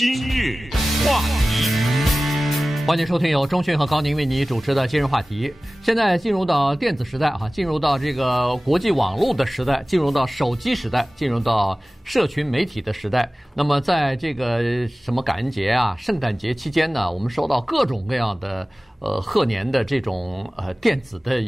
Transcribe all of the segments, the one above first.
今日话题，欢迎收听由钟迅和高宁为你主持的今日话题。现在进入到电子时代哈，进入到这个国际网络的时代，进入到手机时代，进入到社群媒体的时代。那么在这个什么感恩节啊、圣诞节期间呢，我们收到各种各样的呃贺年的这种呃电子的。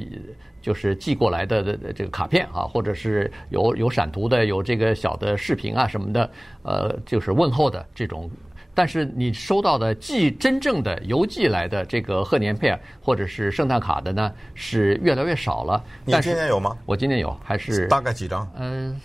就是寄过来的这个卡片啊，或者是有有闪图的，有这个小的视频啊什么的，呃，就是问候的这种。但是你收到的寄真正的邮寄来的这个贺年片或者是圣诞卡的呢，是越来越少了。你今年有吗？我今年有，还是大概几张？嗯、呃，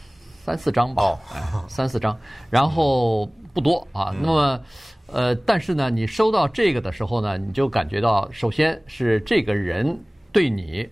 三四张吧。哦，三四张，然后不多啊。那么，呃，但是呢，你收到这个的时候呢，你就感觉到，首先是这个人对你。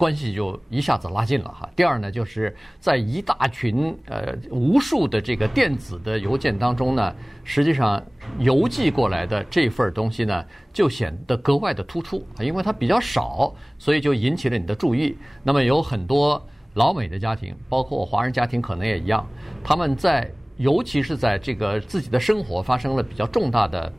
关系就一下子拉近了哈。第二呢，就是在一大群呃无数的这个电子的邮件当中呢，实际上邮寄过来的这份东西呢，就显得格外的突出啊，因为它比较少，所以就引起了你的注意。那么有很多老美的家庭，包括华人家庭，可能也一样，他们在尤其是在这个自己的生活发生了比较重大的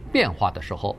变化的时候。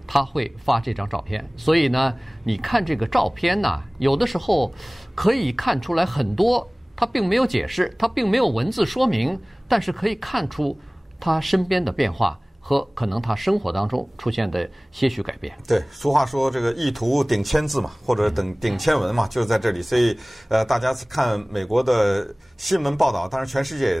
他会发这张照片，所以呢，你看这个照片呢，有的时候可以看出来很多，他并没有解释，他并没有文字说明，但是可以看出他身边的变化和可能他生活当中出现的些许改变。对，俗话说这个一图顶千字嘛，或者等顶千文嘛，就是在这里。所以呃，大家看美国的新闻报道，当然全世界也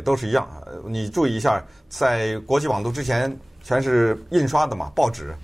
都是一样。你注意一下，在国际网络之前全是印刷的嘛，报纸。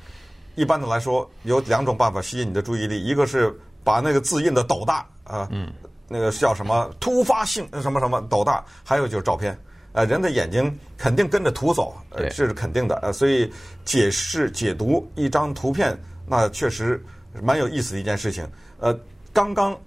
一般的来说，有两种办法吸引你的注意力，一个是把那个字印的斗大啊，嗯，那个叫什么突发性什么什么斗大，还有就是照片，呃，人的眼睛肯定跟着图走，呃，这是肯定的，呃，所以解释解读一张图片，那确实蛮有意思的一件事情。呃，刚刚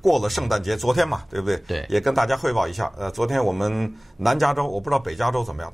过了圣诞节，昨天嘛，对不对？对，也跟大家汇报一下，呃，昨天我们南加州，我不知道北加州怎么样。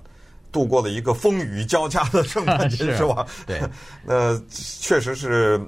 度过了一个风雨交加的圣诞节，是吧？对，那，确实是，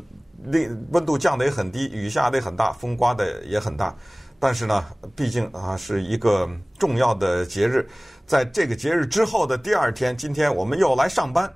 温度降得也很低，雨下得也很大，风刮得也很大。但是呢，毕竟啊，是一个重要的节日。在这个节日之后的第二天，今天我们又来上班，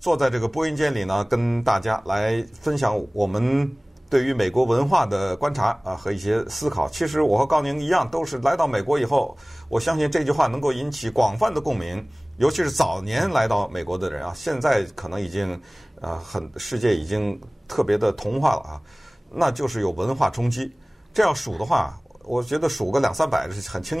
坐在这个播音间里呢，跟大家来分享我们对于美国文化的观察啊和一些思考。其实我和高宁一样，都是来到美国以后，我相信这句话能够引起广泛的共鸣。尤其是早年来到美国的人啊，现在可能已经，啊，很世界已经特别的同化了啊，那就是有文化冲击。这要数的话，我觉得数个两三百是很轻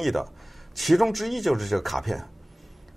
易的。其中之一就是这个卡片，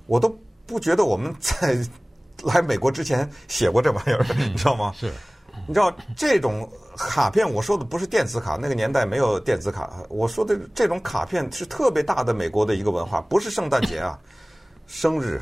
我都不觉得我们在来美国之前写过这玩意儿，你知道吗？是，你知道这种卡片，我说的不是电子卡，那个年代没有电子卡，我说的这种卡片是特别大的美国的一个文化，不是圣诞节啊。生日，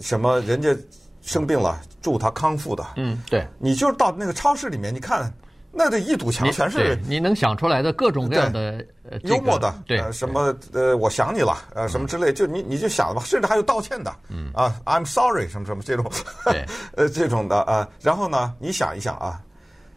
什么人家生病了，祝他康复的。嗯，对。你就是到那个超市里面，你看，那这一堵墙全是你，你能想出来的各种各样的幽默的，对，什么呃，我想你了，呃，什么之类，就你你就想吧，甚至还有道歉的，嗯啊，I'm sorry，什么什么这种，对，呃，这种的啊。然后呢，你想一想啊，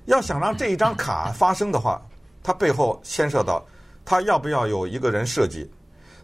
要想让这一张卡发生的话，它背后牵涉到，它要不要有一个人设计？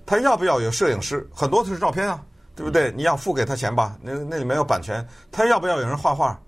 他要不要有摄影师？很多都是照片啊，对不对？你要付给他钱吧？那那里面有版权。他要不要有人画画？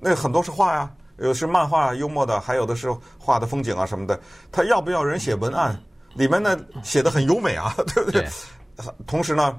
那很多是画呀，有的是漫画幽默的，还有的是画的风景啊什么的。他要不要人写文案？里面呢写的很优美啊，对不对？对。同时呢，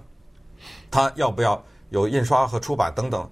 他要不要有印刷和出版等等？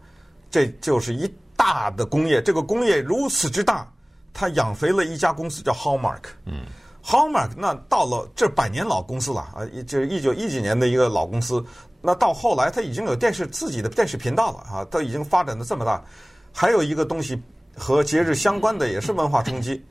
这就是一大的工业。这个工业如此之大，他养肥了一家公司叫 Hallmark。嗯。Hallmark 那到了这百年老公司了啊，就是一九一几年的一个老公司。那到后来，它已经有电视自己的电视频道了啊，都已经发展的这么大。还有一个东西和节日相关的，也是文化冲击，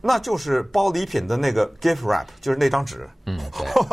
那就是包礼品的那个 gift wrap，就是那张纸。嗯，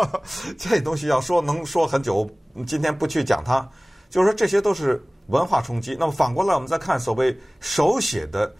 这东西要说能说很久，今天不去讲它。就是说这些都是文化冲击。那么反过来，我们再看所谓手写的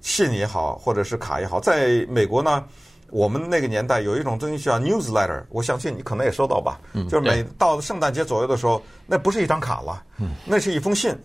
信也好，或者是卡也好，在美国呢。我们那个年代有一种东西叫 newsletter，我相信你可能也收到吧。嗯，就是每到了圣诞节左右的时候，那不是一张卡了，嗯，那是一封信，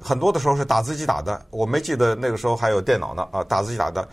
很多的时候是打字机打的。我没记得那个时候还有电脑呢啊，打字机打的。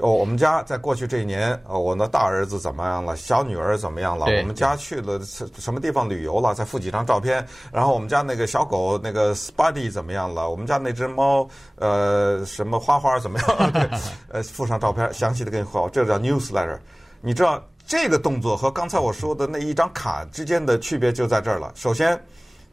哦，我们家在过去这一年，呃，我的大儿子怎么样了？小女儿怎么样了？我们家去了什么地方旅游了？再附几张照片。然后我们家那个小狗那个 Spuddy 怎么样了？我们家那只猫，呃，什么花花怎么样？对，呃，附上照片，详细的给你汇报。这个叫 newsletter。你知道这个动作和刚才我说的那一张卡之间的区别就在这儿了。首先，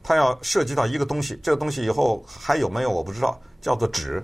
它要涉及到一个东西，这个东西以后还有没有我不知道，叫做纸。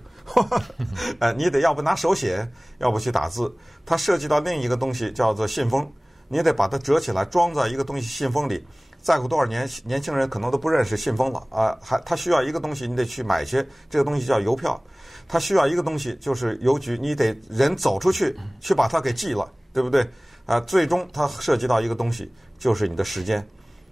呃，你得要不拿手写，要不去打字。它涉及到另一个东西，叫做信封，你得把它折起来，装在一个东西信封里。再过多少年，年轻人可能都不认识信封了啊！还它需要一个东西，你得去买去，这个东西叫邮票。它需要一个东西，就是邮局，你得人走出去去把它给寄了，对不对？啊，最终它涉及到一个东西，就是你的时间。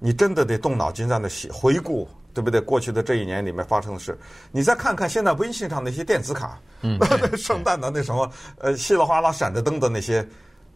你真的得动脑筋在那写回顾。对不对？过去的这一年里面发生的事，你再看看现在微信上那些电子卡，嗯，圣诞的那什么，呃，稀里哗啦闪着灯的那些，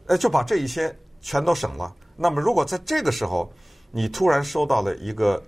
呃，就把这一些全都省了。那么，如果在这个时候，你突然收到了一个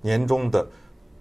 年终的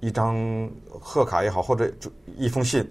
一张贺卡也好，或者一封信，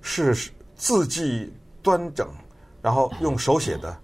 是字迹端正，然后用手写的。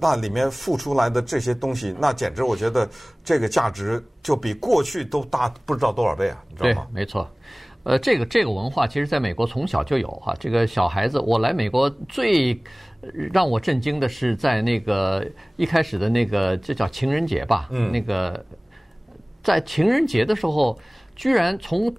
那里面付出来的这些东西，那简直我觉得这个价值就比过去都大不知道多少倍啊！你知道吗？对，没错。呃，这个这个文化其实在美国从小就有哈。这个小孩子，我来美国最让我震惊的是在那个一开始的那个这叫情人节吧？嗯。那个在情人节的时候，居然从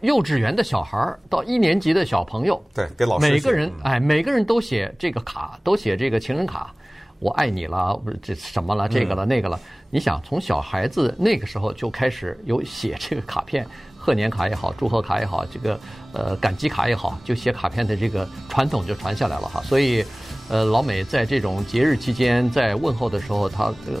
幼稚园的小孩到一年级的小朋友，对，给老师每个人哎，每个人都写这个卡，都写这个情人卡。我爱你了，不是这什么了，这个了那个了。你想从小孩子那个时候就开始有写这个卡片，贺年卡也好，祝贺卡也好，这个呃感激卡也好，就写卡片的这个传统就传下来了哈。所以，呃，老美在这种节日期间在问候的时候，他呃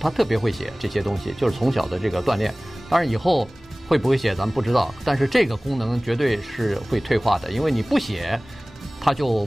他特别会写这些东西，就是从小的这个锻炼。当然以后会不会写咱们不知道，但是这个功能绝对是会退化的，因为你不写，它就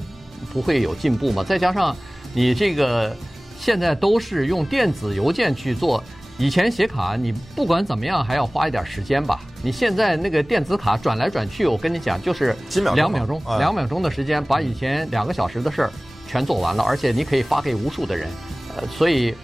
不会有进步嘛。再加上你这个。现在都是用电子邮件去做，以前写卡你不管怎么样还要花一点时间吧。你现在那个电子卡转来转去，我跟你讲就是几秒两秒钟，两秒钟的时间把以前两个小时的事儿全做完了，而且你可以发给无数的人，呃，所以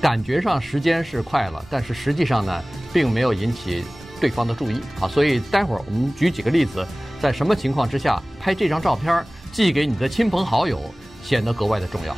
感觉上时间是快了，但是实际上呢，并没有引起对方的注意啊。所以待会儿我们举几个例子，在什么情况之下拍这张照片寄给你的亲朋好友显得格外的重要。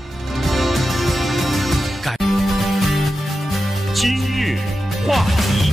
话题，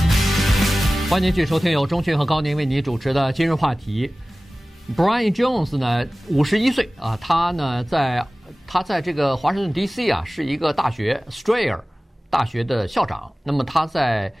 欢迎继续收听由钟迅和高宁为你主持的今日话题。Brian Jones 呢，五十一岁啊，他呢在他在这个华盛顿 D.C. 啊，是一个大学 Strayer 大学的校长。那么他在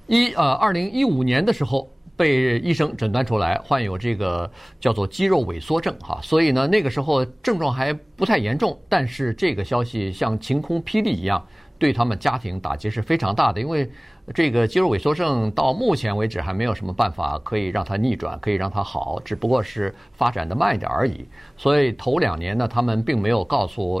一呃二零一五年的时候被医生诊断出来患有这个叫做肌肉萎缩症哈，所以呢那个时候症状还不太严重，但是这个消息像晴空霹雳一样。对他们家庭打击是非常大的，因为这个肌肉萎缩症到目前为止还没有什么办法可以让它逆转，可以让它好，只不过是发展的慢一点而已。所以头两年呢，他们并没有告诉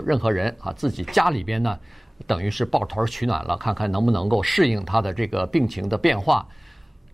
任何人啊，自己家里边呢，等于是抱团取暖了，看看能不能够适应他的这个病情的变化。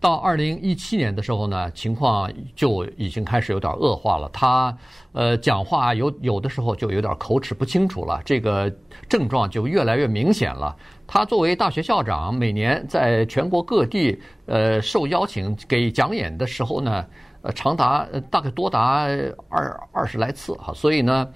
到二零一七年的时候呢，情况就已经开始有点恶化了。他呃讲话有有的时候就有点口齿不清楚了，这个症状就越来越明显了。他作为大学校长，每年在全国各地呃受邀请给讲演的时候呢，呃长达大概多达二二十来次哈，所以呢，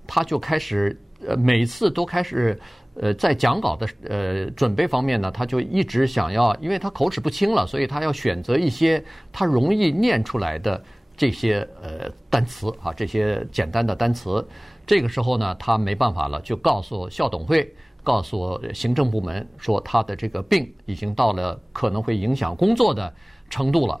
他就开始呃每次都开始。呃，在讲稿的呃准备方面呢，他就一直想要，因为他口齿不清了，所以他要选择一些他容易念出来的这些呃单词啊，这些简单的单词。这个时候呢，他没办法了，就告诉校董会，告诉行政部门说他的这个病已经到了可能会影响工作的程度了，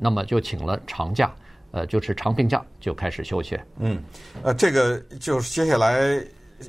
那么就请了长假，呃，就是长病假，就开始休息。嗯，呃，这个就是接下来。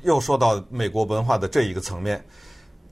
又说到美国文化的这一个层面，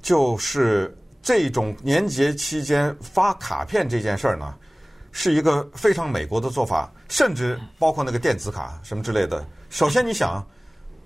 就是这种年节期间发卡片这件事儿呢，是一个非常美国的做法，甚至包括那个电子卡什么之类的。首先，你想，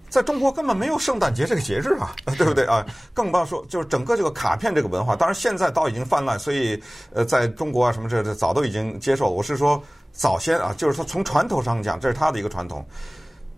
在中国根本没有圣诞节这个节日啊，对不对啊？更不要说就是整个这个卡片这个文化，当然现在倒已经泛滥，所以呃，在中国啊什么这这早都已经接受了。我是说早先啊，就是说从传统上讲，这是他的一个传统。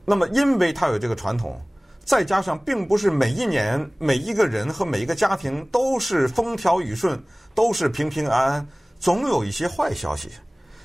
那么，因为他有这个传统。再加上并不是每一年每一个人和每一个家庭都是风调雨顺，都是平平安安，总有一些坏消息。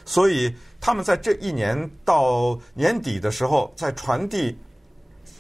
所以他们在这一年到年底的时候，在传递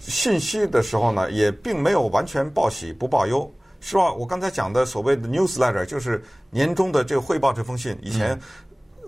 信息的时候呢，也并没有完全报喜不报忧。是吧？我刚才讲的所谓的 newsletter 就是年终的这个汇报这封信，以前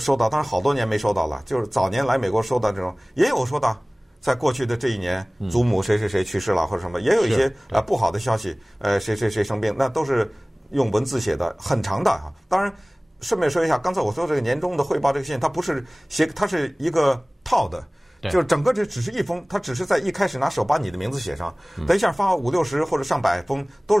收到，当然好多年没收到了。就是早年来美国收到这种，也有收到，在过去的这一年，祖母谁谁谁去世了或者什么，也有一些呃不好的消息，呃谁谁谁生病，那都是用文字写的，很长的啊。当然，顺便说一下，刚才我说这个年终的汇报这个信，它不是写，它是一个套的。就是整个这只是一封，他只是在一开始拿手把你的名字写上，等一下发五六十或者上百封，都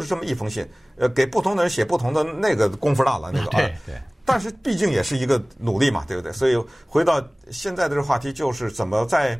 是这么一封信。呃，给不同的人写不同的那个功夫大了，那个啊。对对。但是毕竟也是一个努力嘛，对不对？所以回到现在的这个话题，就是怎么在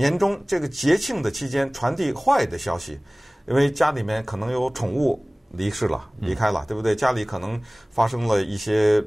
年终这个节庆的期间传递坏的消息，因为家里面可能有宠物离世了、离开了，对不对？家里可能发生了一些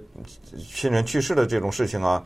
亲人去世的这种事情啊。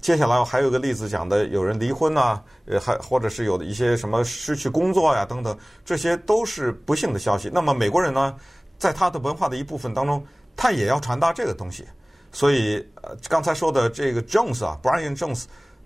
接下来我还有个例子讲的，有人离婚呐，呃，还或者是有的一些什么失去工作呀等等，这些都是不幸的消息。那么美国人呢，在他的文化的一部分当中，他也要传达这个东西。所以，呃，刚才说的这个 Jones 啊，Brian Jones，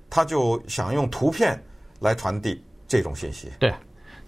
他就想用图片来传递这种信息。对，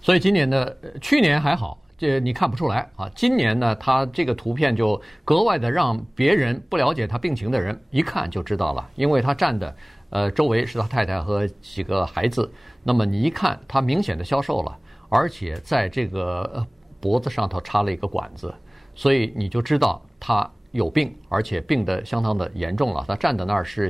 所以今年呢去年还好。这你看不出来啊！今年呢，他这个图片就格外的让别人不了解他病情的人一看就知道了，因为他站的呃周围是他太太和几个孩子，那么你一看他明显的消瘦了，而且在这个脖子上头插了一个管子，所以你就知道他有病，而且病得相当的严重了。他站在那儿是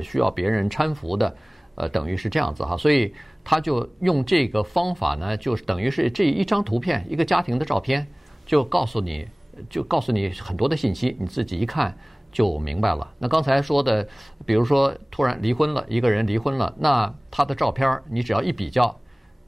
需要别人搀扶的，呃，等于是这样子哈，所以。他就用这个方法呢，就是等于是这一张图片，一个家庭的照片，就告诉你，就告诉你很多的信息，你自己一看就明白了。那刚才说的，比如说突然离婚了，一个人离婚了，那他的照片你只要一比较，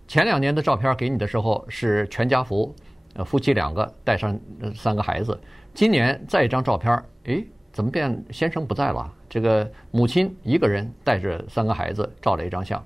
前两年的照片给你的时候是全家福，呃，夫妻两个带上三个孩子，今年再一张照片，诶，怎么变先生不在了？这个母亲一个人带着三个孩子照了一张相。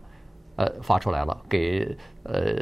呃，发出来了，给呃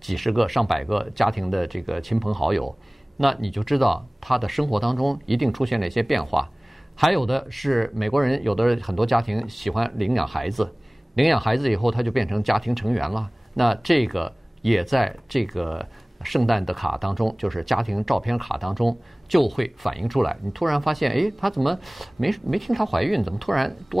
几十个、上百个家庭的这个亲朋好友，那你就知道他的生活当中一定出现了一些变化。还有的是美国人，有的很多家庭喜欢领养孩子，领养孩子以后他就变成家庭成员了。那这个也在这个圣诞的卡当中，就是家庭照片卡当中。就会反映出来。你突然发现，哎，她怎么没没听她怀孕？怎么突然多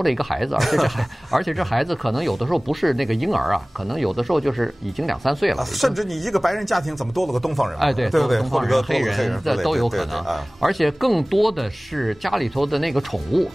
了一个孩子？而且这孩，而且这孩子可能有的时候不是那个婴儿啊，可能有的时候就是已经两三岁了。甚至你一个白人家庭怎么多了个东方人？哎，对，对对，东方人、黑人这都有可能。而且更多的是家里头的那个宠物。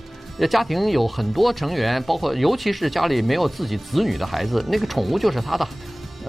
家庭有很多成员，包括尤其是家里没有自己子女的孩子，那个宠物就是他的。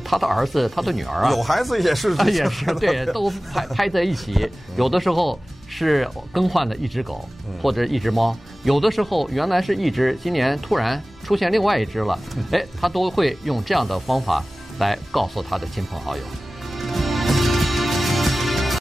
他的儿子，他的女儿啊，有孩子也是，也是对，都拍 拍在一起。有的时候是更换了一只狗或者一只猫，有的时候原来是一只，今年突然出现另外一只了。哎，他都会用这样的方法来告诉他的亲朋好友。